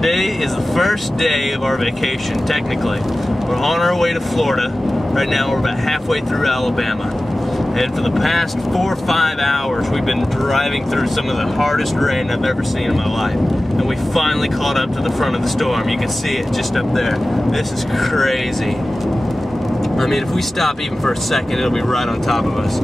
Today is the first day of our vacation, technically. We're on our way to Florida. Right now we're about halfway through Alabama. And for the past four or five hours, we've been driving through some of the hardest rain I've ever seen in my life. And we finally caught up to the front of the storm. You can see it just up there. This is crazy. I mean, if we stop even for a second, it'll be right on top of us.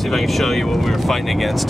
See if I can show you what we were fighting against.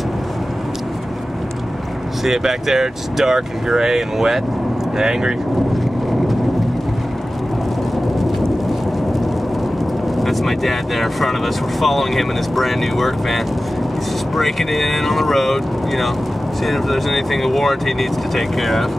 See it back there? It's dark and gray and wet angry. That's my dad there in front of us. We're following him in his brand new work van. He's just breaking it in on the road, you know, seeing if there's anything the warranty needs to take care of.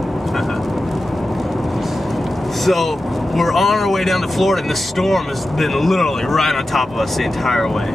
so, we're on our way down to Florida and the storm has been literally right on top of us the entire way.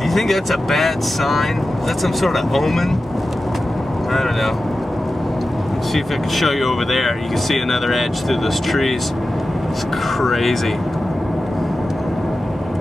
Do you think that's a bad sign? Is that some sort of omen? I don't know. See if I can show you over there. You can see another edge through those trees. It's crazy.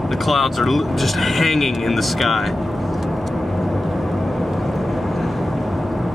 The clouds are just hanging in the sky.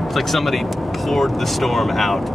It's like somebody poured the storm out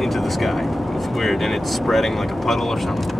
into the sky. It's weird, and it's spreading like a puddle or something.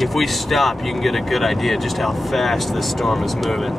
If we stop, you can get a good idea just how fast this storm is moving.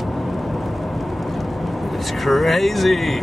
It's crazy.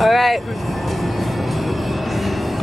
All right.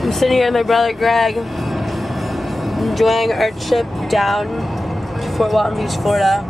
I'm sitting here with my brother Greg, enjoying our trip down to Fort Walton Beach, Florida.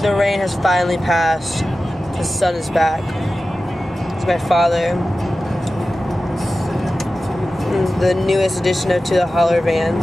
The rain has finally passed. The sun is back. It's my father. The newest addition to the hauler van.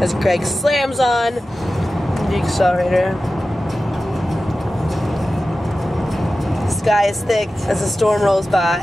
As Greg slams on the accelerator. Sky is thick as the storm rolls by.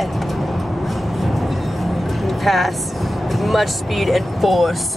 We pass with much speed and force.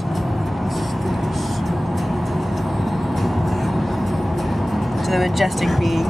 To the majestic being.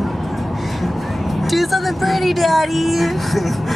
Do something pretty, Daddy!